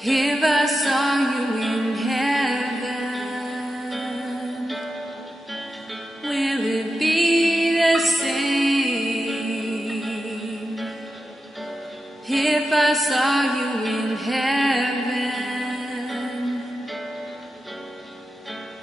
You in heaven. Will it be the same? If I saw you in heaven,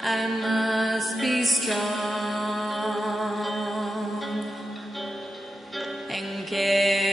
I must be strong and care.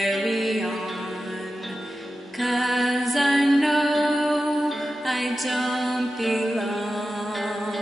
I don't belong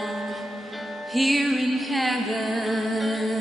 here in heaven.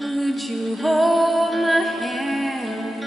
Would you hold my hand?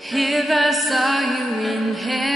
If I saw you in heaven,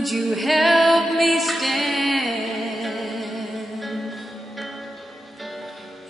would you help me stand?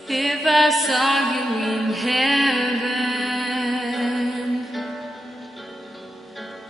If I saw you in heaven,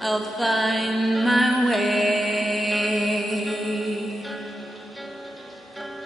I'll find my way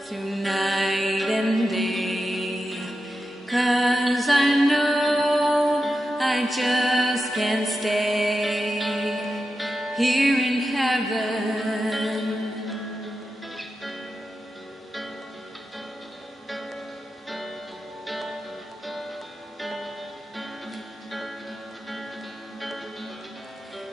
through night and day. Cause I know I just can't stay here in heaven.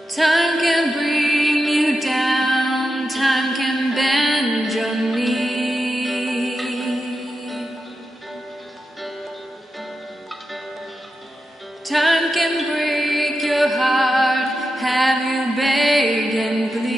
Time can bring you down, time can bend your knee. Time can break your heart, have you beg and plead,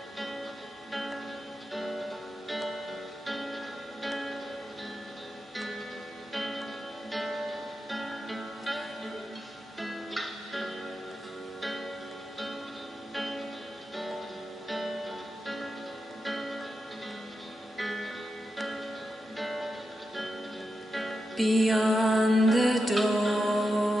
Beyond the door,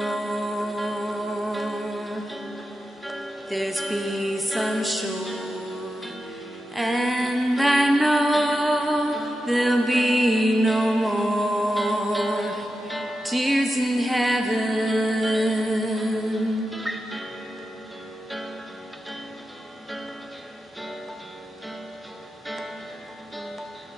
there's peace, I'm sure,